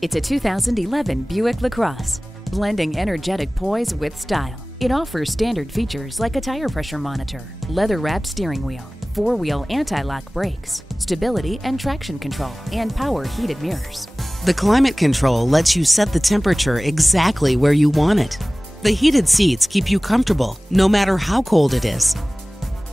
It's a 2011 Buick LaCrosse, blending energetic poise with style. It offers standard features like a tire pressure monitor, leather-wrapped steering wheel, four-wheel anti-lock brakes, stability and traction control, and power heated mirrors. The climate control lets you set the temperature exactly where you want it. The heated seats keep you comfortable no matter how cold it is.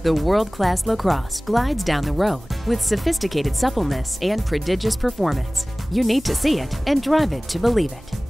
The world-class LaCrosse glides down the road with sophisticated suppleness and prodigious performance. You need to see it and drive it to believe it.